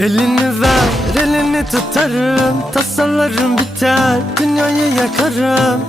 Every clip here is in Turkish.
Elini ver, elini tutarım Tasalarım biter, dünyayı yakarım.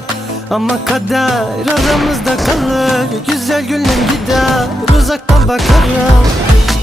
Ama kader aramızda kalır Güzel günüm gider, uzaktan bakarım.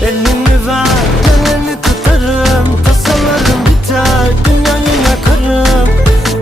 Elini ver, elini tutarım Tasalarım biter, dünyayı yakarım.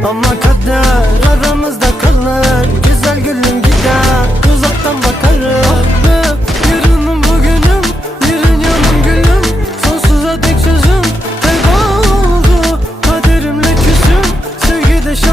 Ama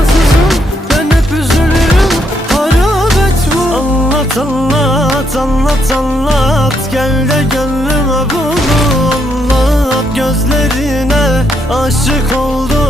Şanssızım Ben hep üzülürüm. Harabet bu. Anlat anlat anlat anlat. Gel de gönlüme bunu anlat. Gözlerine aşık oldum